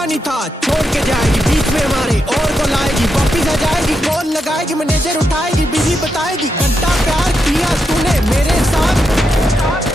पता नहीं था। छोड़ के जाएगी, बीच में हमारे और को लाएगी? वापिस आ जाएगी कॉल लगाएगी मैनेजर उठाएगी बिज़ी बताएगी। घंटा प्यार किया तूने मेरे साथ।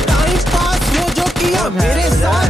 टाइम पास वो जो किया मेरे साथ।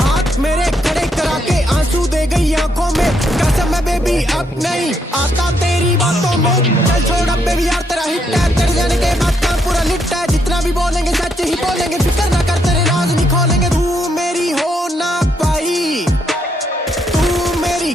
हाथ मेरे खड़े करा के आँसू दे गई आँखों में। कसम है बेबी अब नहीं। आता तेरी बातों में। चल छोड़ अब बेबी यार तेरा हिट है। तेरे जाने के बाद पूरा लिट है। जितना भी बोलेंगे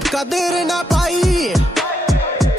कदर ना पाई।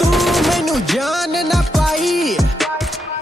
तू मैनू जान ना पाई।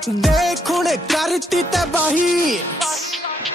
देख हुण करती तबाही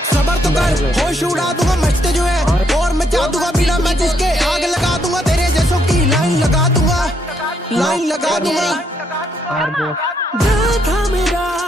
सबर तो कर होश उड़ा दूँगा मचते जो है। और मचा दूँगा बिना मैं जिसके आग लगा दूँगा तेरे जैसों की लाइन लगा दूँगा। लाइन लगा दूँगा। था मेरा।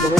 जान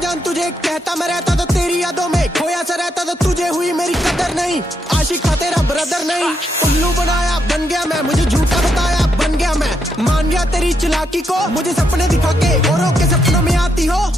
जान तुझे कहता, मैं रहता तो तेरी यादों में। खोया सा रहता तो तुझे हुई मेरी कदर नहीं। आशिक था तेरा ब्रदर नहीं। उल्लू बनाया, बन गया मैं, मुझे झूठा बताया, बन गया मैं। मान गया तेरी चलाकी को, मुझे सपने दिखा के, औरों के सपनों में आती हो।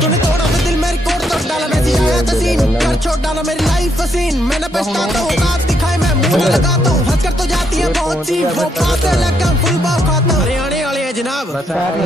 तूने तोड़ा दिल में रिकॉर्ड तोड़ डाला मैं आया था सीन। कर छोड़ डाला मेरी लाइफ सीन मैंने पछताता हूँ काट दिखाए मैं मुँह लगाता हूँ। हंस कर तो जाती है बहुत सी वो खाते लगा फुल बाव खाता हूँ। हरियाणे वाले हैं जनाब।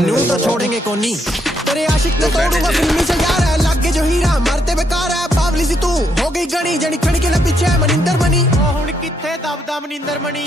न्यू तो छोड़ेंगे कोनी। तेरे आशिक तो तोड़ूँगा फिल्मी से यार है लागे जो हीरा मरते बेकार है पावली सी तू। हो गई गणी जनी खड़के ना पीछे मनिंदर मनी ओ हुन किथे दबदा मनिंदर मनी